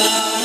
love.